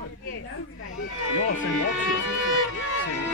You're the